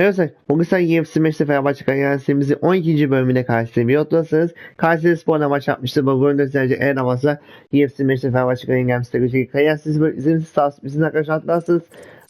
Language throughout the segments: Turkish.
Arkadaşlar sen UFC Maç'ta Fenerbahçe Kariyerlerimizin 12. bölümüne karşısında bir yolundasınız. Kayseri Spor'la maç yapmıştı. Bu bölümde sadece en havası UFC Maç'ta Fenerbahçe Kariyerlerimizde görecek. Kariyersiz böyle sağ olsun. Bizim arkadaşlar hatırlarsınız.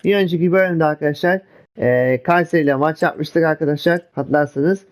Bir önceki bölümde arkadaşlar e, Kayseri ile maç yapmıştık arkadaşlar. Hatırlarsınız.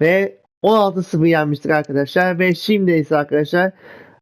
Ve 16-0 yenmiştik arkadaşlar. Ve şimdi ise arkadaşlar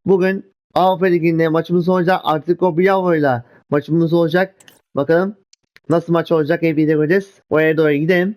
bugün Avrupa Ligi'nde maçımız olacak. Atletico Bilbao ile maçımız olacak. Bakalım Nasıl maç olacak hep birlikte göreceğiz. Oraya doğru gidelim.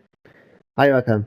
Hadi bakalım.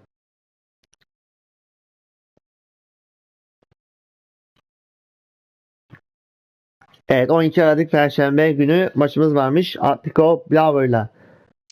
Evet 12 Aralık Perşembe günü maçımız varmış. Atletico Bilbao'yla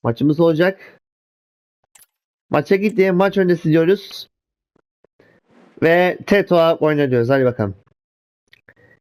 maçımız olacak. Maça gitti. Maç öncesi diyoruz. Ve TET olarak oynatıyoruz. Hadi bakalım.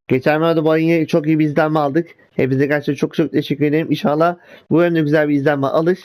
Geçen bölümde bu çok iyi bir izlenme aldık. Hepinize gerçekten çok çok teşekkür ederim. İnşallah bu bölümde güzel bir izlenme alır.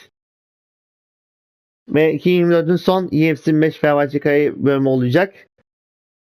Ve 2024'ün son UFC 5 Fenerbahçe bölümü olacak.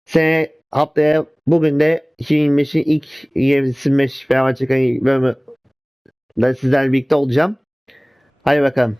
Sene haftaya bugün de 2025'in ilk UFC 5 Fenerbahçe bölümü da sizlerle birlikte olacağım. Hadi bakalım.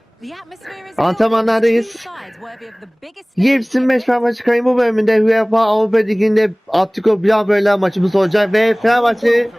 Antrenmanlardayız. UFC 5 Fenerbahçe Kare bu bölümünde UEFA Avrupa Ligi'nde Atletico Bilbao maçımız olacak ve Fenerbahçe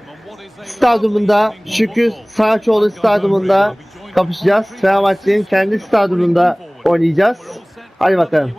stadyumunda Şükrü Saraçoğlu stadyumunda kapışacağız. Fenerbahçe'nin kendi stadyumunda oynayacağız. Hadi bakalım.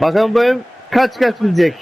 Bakalım bölüm kaç kaç bitecek.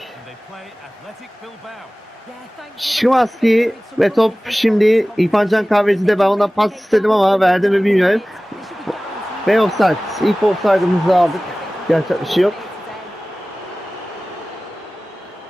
Şimanski ve top şimdi İrfan Can Kahveci'de ben ondan pas istedim ama verdi mi bilmiyorum. Ve offside. İlk offside'ımızı aldık. Gerçek bir şey yok.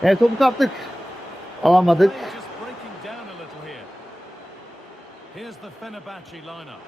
Evet topu kaptık. Alamadık. Here's the Fenerbahce lineup.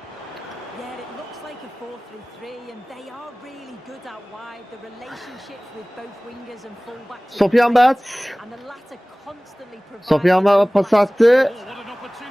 Yeah, it looks like a 4-3-3 and they are really good out wide. The relationships with both wingers and fullbacks. Sofyan Bat. And the latter constantly provides Sofyan Bat pas attı. Oh,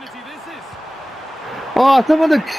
is. Aa atamadık.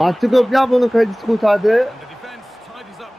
Atletico Bilbao'nun kalecisi kurtardı.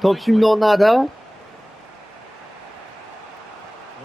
Top şimdi onlarda. Well,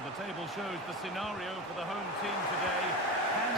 the table shows the scenario for the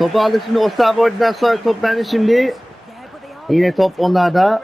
Topu aldı şimdi Osterwold'dan sonra top bende şimdi. Yine top onlarda.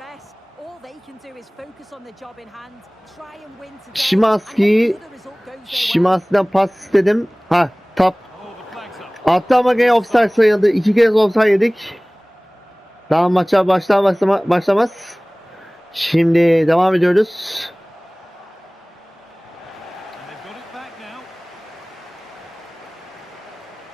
Şimanski-. Şimanski'den pas istedim. Ha up. Attı ama gene offside sayıldı. İki kez offside yedik. Daha maça başlar başlama, başlamaz. Şimdi devam ediyoruz. And they've got it back now.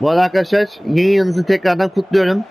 Bu arada arkadaşlar yeni yılınızı tekrardan kutluyorum.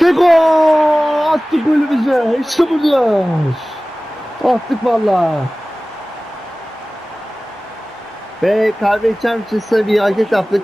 Gol! Attık golümüzü. İşte budur. Attık valla. Ve kahve içer için size bir hareket yaptık.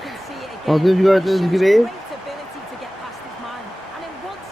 Az önce gördüğünüz gibi.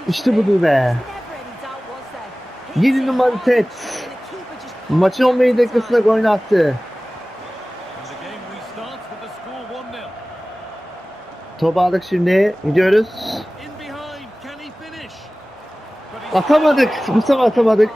İşte budur be. 7 numaralı Ted. Maçın 11 dakikasında golünü attı. And the game restarts with the score 1-0. Topu aldık şimdi. Gidiyoruz. Atamadık. Bu sefer atamadık.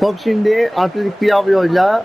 Top şimdi Atletik to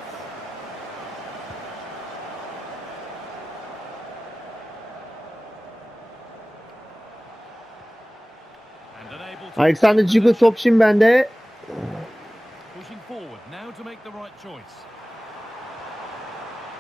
Alexander Cigu top şimdi bende. pushing forward now to make the right choice.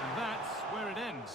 And that's where it ends.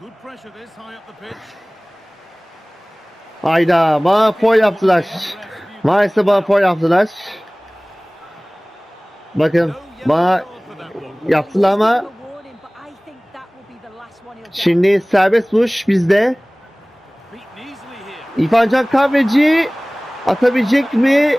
Good pressure this high up the pitch. Hayda bana foul yaptılar. Maalesef bana foul yaptılar. Bakın bana yaptılar ama şimdi serbest vuruş bizde. İrfan Can Kahveci atabilecek mi?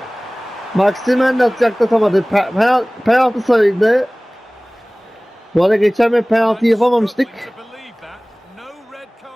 Maximen de atacaktı atamadı. Pe- penal- penaltı sayıldı. Bu arada geçen bir penaltı yapamamıştık.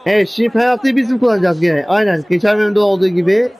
Evet şimdi penaltıyı bizim kullanacağız gene. Aynen geçen bölümde olduğu gibi.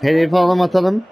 Hedefi alalım atalım.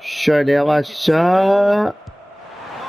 Şöyle yavaşça.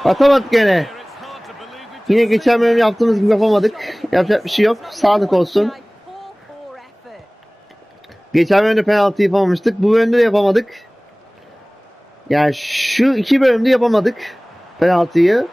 Atamadık gene. Yine geçen bölüm yaptığımız gibi yapamadık. Yapacak bir şey yok. Sağlık olsun. Geçen bölümde penaltı yapamamıştık. Bu bölümde de yapamadık. Yani şu iki bölümde yapamadık penaltıyı.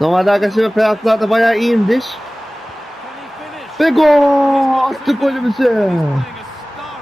Normalde arkadaşlar penaltılarda bayağı iyiyimdir. Ve gol! Attık golümüzü.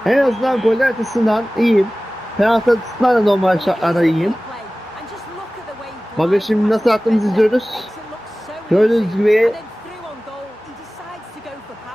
En azından goller açısından iyiyim. Penaltı açısından da normal şartlarda iyiyim. Bakın şimdi nasıl attığımızı izliyoruz. Gördüğünüz gibi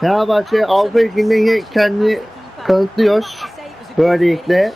Fenerbahçe Avrupa Ligi'nde yine kendini kanıtlıyor. Böylelikle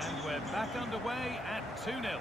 And we're back underway at 2-0.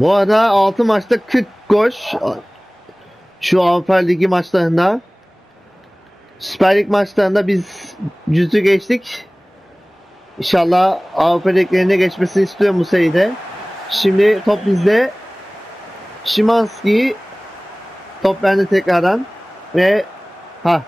Bu arada 6 maçta 40 gol şu Avrupa Ligi maçlarında Süper Lig maçlarında biz yüzü geçtik. İnşallah Avrupa Liglerine geçmesini istiyorum bu seride. Şimdi top bizde. Şimanski top bende tekrardan ve ha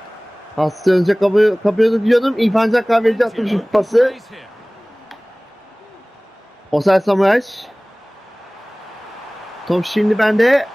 Hasta önce kapı, kapıyordu diyordum. İrfan Can Kahveci attım şu pası. Osay Samuel. Top şimdi bende. Super tackle, but the danger not dealt with.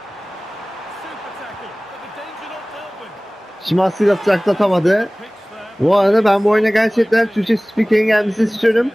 Şimanski de atamadı. Pitch there. Bu arada ben bu oyuna gerçekten Türkçe spikerin gelmesini istiyorum.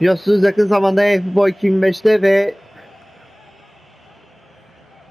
Biliyorsunuz yakın zamanda F-Boy 2005'te ve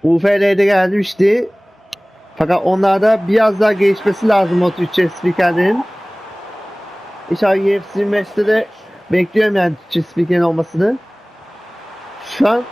UFL'de gelmişti. Fakat onlarda biraz daha gelişmesi lazım o Türkçe spikerlerin. İnşallah UFC 25'te de bekliyorum yani Türkçe spikerin olmasını. Şu an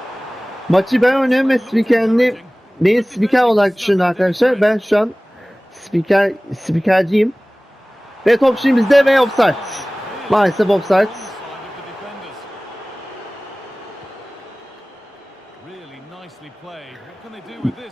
maçı ben oynuyorum ve spikerini beni spiker olarak düşünün arkadaşlar. Ben şu an spiker spikerciyim. Ve top şimdi bizde ve offside. Maalesef offside.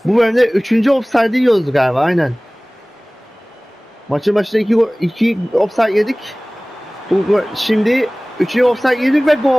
Bu bölümde 3. offside'ı yiyoruz galiba aynen. Maçın başında 2 iki offside yedik. Bu, şimdi 3. offside yedik ve gol.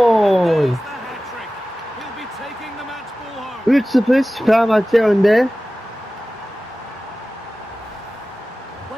There's the hat-trick. He'll be taking the match ball home. 3-0 Fenerbahçe önde.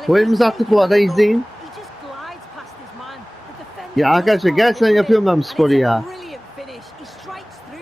Golümüzü attık bu arada izleyin. Ya arkadaşlar gerçekten yapıyorum ben bu sporu ya.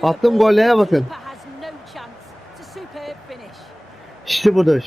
Attığım gollere bakın. İşte budur.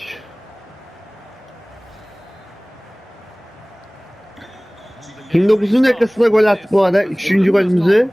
29. dakikasında gol attık bu arada. 3. golümüzü.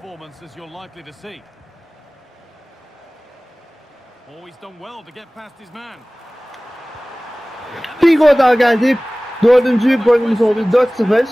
Bir gol daha geldi. Dördüncü golümüz oldu. 4-0. Many they'll get.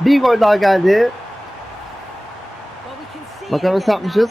Bir gol daha geldi. Bakalım nasıl yapmışız.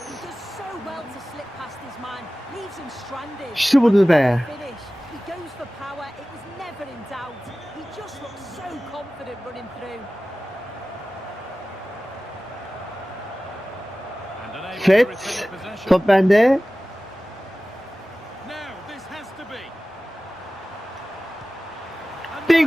İşte budur be. Possession. Top bende.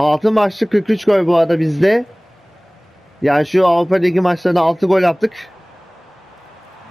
6 maçta 43 gol bu arada bizde. Yani şu Avrupa Ligi maçlarında 6 gol yaptık.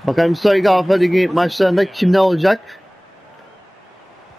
Bakalım sonraki Avrupa Ligi maçlarında kim ne olacak?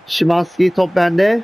Şimanski top bende.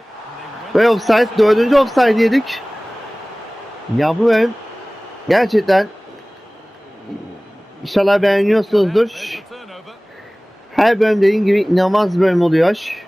Ve offside. Dördüncü offside yedik. Ya bu bölüm gerçekten İnşallah beğeniyorsunuzdur. Her bölüm dediğim gibi inanılmaz bölüm oluyor.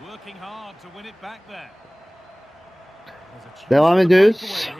Working hard to win it back there. There's a chance Devam ediyoruz.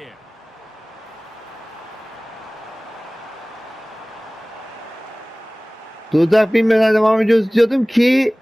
Duracak bilmeden devam ediyoruz diyordum ki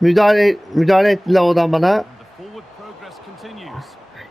müdahale müdahale ettiler oradan bana.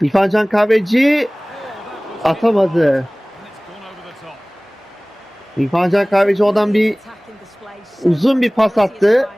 İrfan Can Kahveci atamadı. İrfan Can Kahveci oradan bir uzun bir pas attı.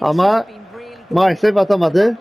Ama maalesef atamadı.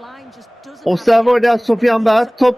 Osterwolder, Sofian Baat, top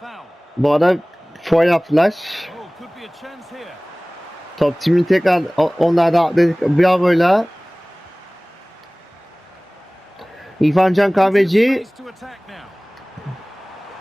foul. Bu arada foul yaptılar. Oh. Top şimdi tekrar o- onlarda atladık. Bravo'yla. İrfan Can Kahveci.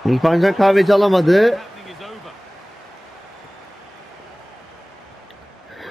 İrfan Can Kahveci alamadı. Happening is over.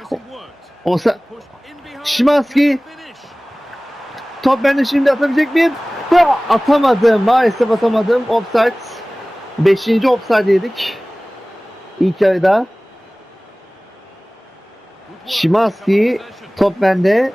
Pressing Can finish. top ben de şimdi atabilecek miyim? Atamadım. Maalesef atamadım. Offside. Beşinci offside yedik. İlk. Szymanski Possession. top bende.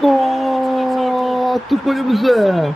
Gol! Attık golümüzü.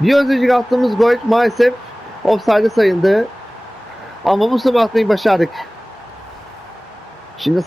Bir önceki attığımız gol maalesef offside sayıldı. Ama bu sabah atmayı başardık. Şimdi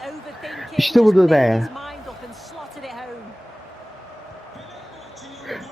overthink it. İşte budur be.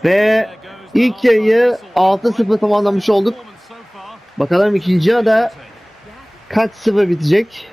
Ve ilk yarıyı 6-0 tamamlamış olduk. Bakalım ikinci yarıda kaç sıfır bitecek?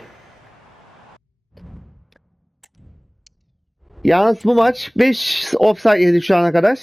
Yalnız bu maç 5 offside yedik şu ana kadar.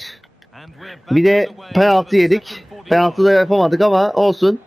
Bir de penaltı yedik. second 45. Penaltı da yapamadık ama olsun.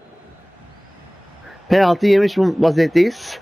Penaltı yemiş bu vaziyetteyiz.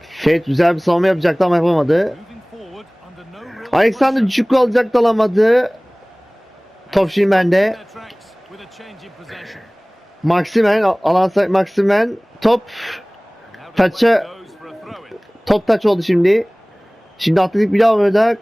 Fred güzel bir savunma yapacaktı ama yapamadı. Alexander. Çukur alacaktı alamadı. Top şimdi bende. Maximen, alan Maximen. Top, Taça- top taç oldu şimdi. Şimdi Atletik Bilbao'da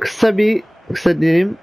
kısa bir, kısa diyelim,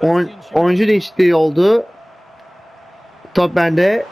Schimanski. oyuncu değişikliği oldu. Top bende.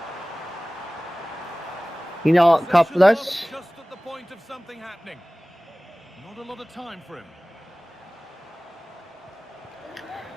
Yine kaptılar.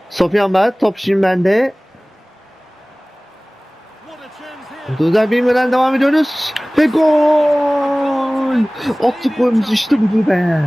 Sofyan var. Top şimdi bende. Duzlar bilmeden devam ediyoruz. Ve gol! Attık golümüz işte budur be.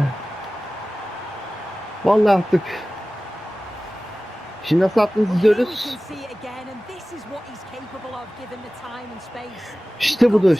Vallahi attık. Şimdi nasıl we izliyoruz. İşte budur.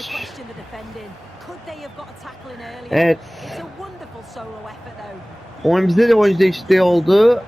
Evet. It's a wonderful solo effort though. Oyun bizde de oyuncu değişikliği oldu.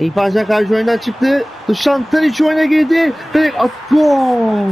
İrfan Can karşı oyundan çıktı. Duşan Tadic oyuna girdi. Direkt at gol.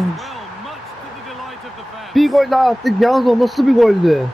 Bir gol daha attık. Yalnız o nasıl bir goldü?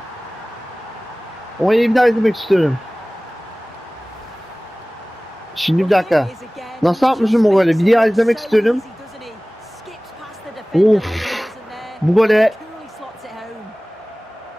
Bir daha izlemek istiyorum. Şimdi bir dakika. Nasıl yapmışım o golü? Bir daha izlemek istiyorum. Of. Bu gole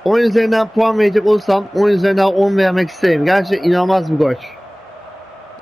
10 üzerinden puan verecek olursam 10 üzerinden 10 vermek isterim. Gerçekten inanılmaz bir gol.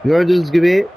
Gördüğünüz gibi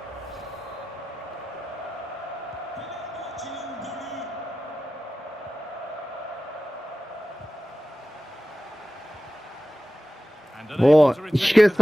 Oo, iki kez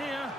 here.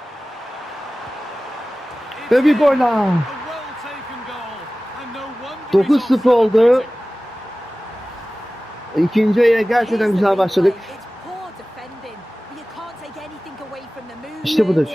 Ve bir gol daha. A well-taken goal. And no wonder he's 9-0 on oldu. İkinci aya gerçekten güzel başladık. İşte budur.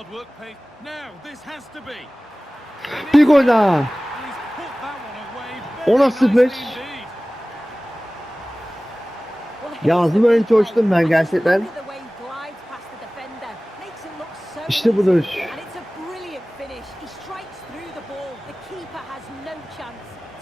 Hard work paid. Now, this has to be. Bir gol daha. And he's put that one away Ona very sıfır. nicely indeed. Yazdım önce coştum ben gerçekten. İşte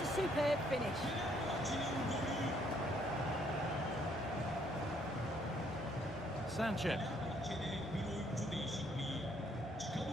superb finish. Sanchez.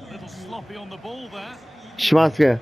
A little sloppy on the ball there. Şimanski.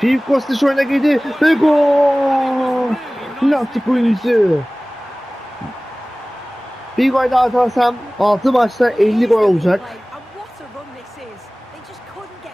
Filip Kostić oyuna girdi. Ve gol. Attık oyuncusu. Bir gol daha atarsam 6 maçta 50 gol olacak.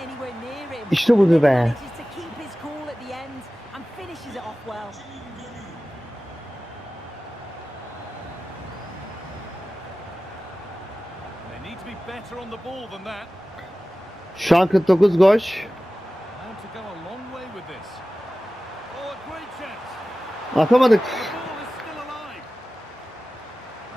And what a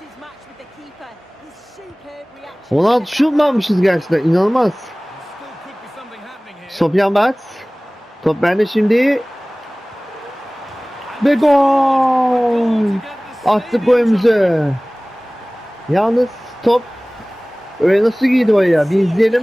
his match with the keeper. His superb reaction. Ona şut mu almışız gerçekten? İnanılmaz. Sofyan Bert. Top bende şimdi. Ve gol! Attık golümüzü. Yalnız top öyle nasıl girdi oraya? Bir izleyelim.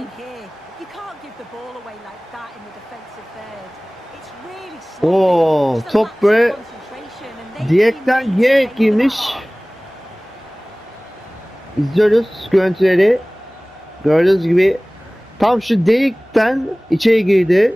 Oo, top böyle girerek taken girmiş. İzliyoruz görüntüleri. Gördüğünüz gibi tam şu delikten içeri girdi.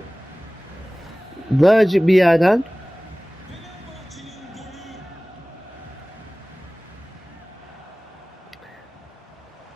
Daracık bir yerden.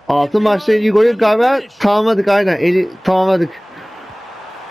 Altı maçta ilgili golü galiba tamamladık aynen. Eli tamamladık.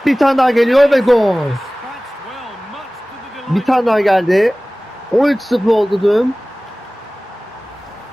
Bir tane daha geliyor ve gol. Bir tane daha geldi. 13-0 oldu durum.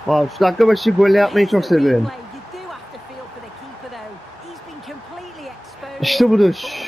Wow, şu dakika başı golle yapmayı çok seviyorum. Replay, you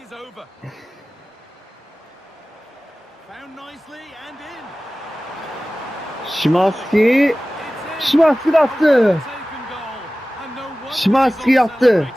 attack is over. Found nicely and in. Şimanski. Şimanski attı. Şimanski yaptı.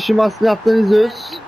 Şimanski'nin attığını And izliyoruz.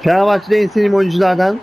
Fenerbahçe'de en sevdiğim oyunculardan.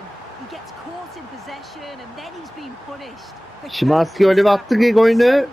Şimanski öyle bir attı ki golünü.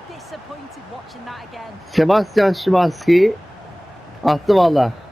Sebastian Şimanski attı valla.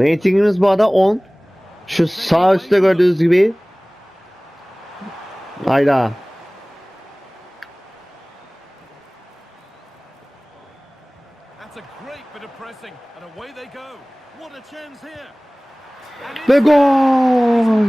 Ratingimiz bu arada 10. Şu sağ üstte gördüğünüz gibi. Hayda. Ve gol!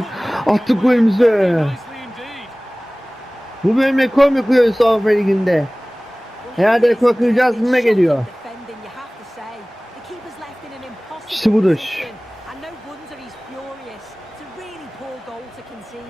Attık golümüzü. Bu bölüm rekor mu kırıyoruz Avrupa Ligi'nde? Herhalde rekor kıracağız gibime geliyor. To concede.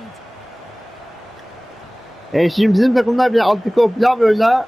E şimdi bizim takımlar bile Atletico Plavio'yla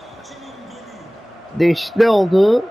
değişiklikler oldu.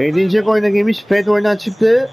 İt seems a 50. bad one. oyuna girmiş. Fred oyundan çıktı.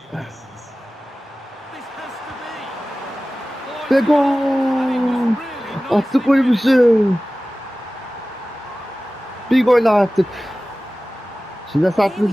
Ve gol! Attık golümüzü. Bir gol daha attık. Şimdi Here we saat can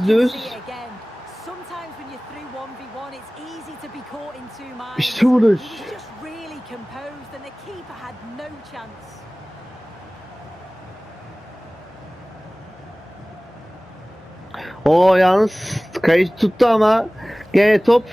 O yalnız kayış tuttu ama gene top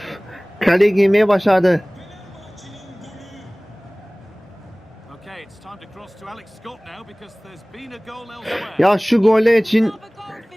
kaleye girmeye başardı. Ya şu goller için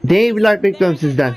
dev bir like bekliyorum sizden.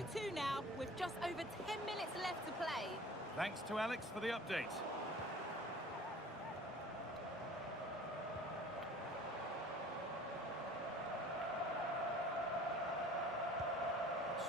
Thanks to Alex for the update.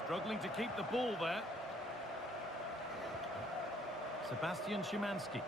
Struggling to keep the ball there. Sebastian Szymanski.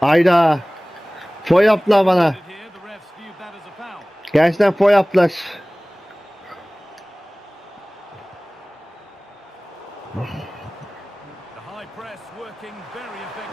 Hayda. Foy yaptılar bana. Gerçekten foy yaptılar.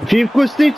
Here.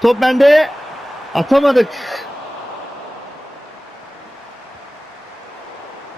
Top bende. Atamadık.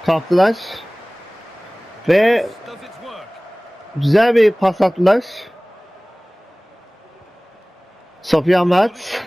kalktılar. Ve güzel bir pas attılar. Sofyan Mert.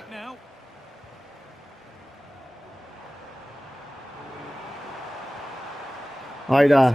Hayda.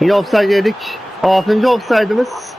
Yine offside yedik. 6. offside'ımız.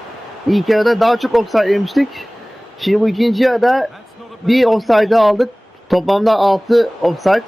İlk yarıda daha çok offside yemiştik. Şimdi bu ikinci yarıda bir offside aldık. Toplamda 6 offside.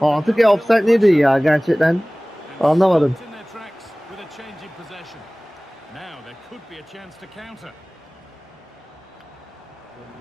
6 kere offside nedir ya gerçekten? Anlamadım.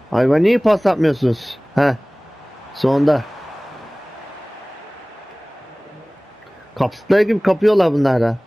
Hayvan niye pas atmıyorsunuz? He. Sonunda. Kapsıtları gibi kapıyorlar bunlar da.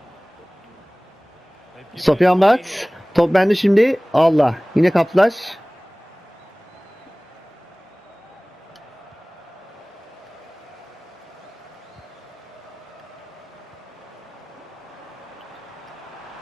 They've given Sofyan Bat. Top bende şimdi. Allah. Yine kapslaş.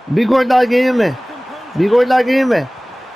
Bir gol daha gelir mi? Bir gol daha gelir mi?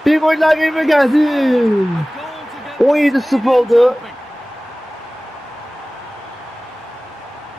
Bir gol daha gelir mi? Geldi. Goal to get 17-0 oldu.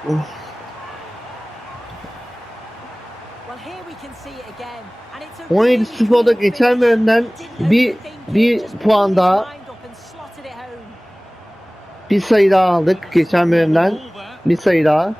Well, here we can see it again. And it's a 17 really sıfırda clean geçen bölümden bir bir puan daha mind up and slotted it home. bir sayı daha aldık geçen bölümden. Bir sayı daha.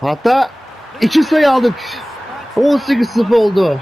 Hatta iki sayı aldık. 18-0 oldu.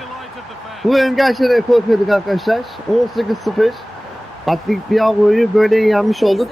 Bu bölüm gerçekten rekor kırdık arkadaşlar. 18-0. Atletik Diablo'yu böyle yenmiş olduk.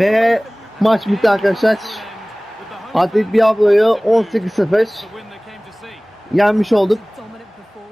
Ve. Maç bitti arkadaşlar. Fans Diablo'yu supported 18-0 the win they came to see. yenmiş olduk.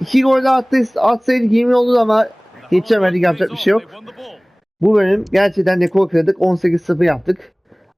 İki gol de attı, atsaydık 20 oldu ama geçemedik yapacak bir şey yok. Bu bölüm gerçekten rekor kırdık. 18-0 yaptık.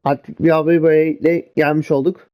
Atletik Diablo'yu böyle yenmiş olduk.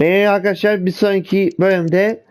Ve arkadaşlar bir sonraki bölümde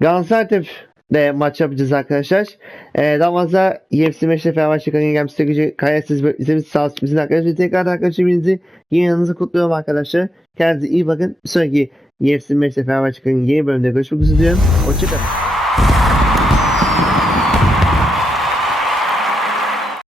Gaziantep'de maç yapacağız arkadaşlar. Ee, fazla UFC Meşte Fenerbahçe Kanı Yengem Strateji Kayasız izlediğiniz sağ olsun bizim arkadaşlar. Tekrar arkadaşlar birinizi yeni yanınızı kutluyorum arkadaşlar. Kendinize iyi bakın. Bir sonraki UFC Meşte Fenerbahçe Kanı yeni bölümde görüşmek üzere diyorum. Hoşçakalın.